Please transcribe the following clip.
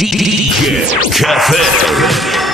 DJ Café.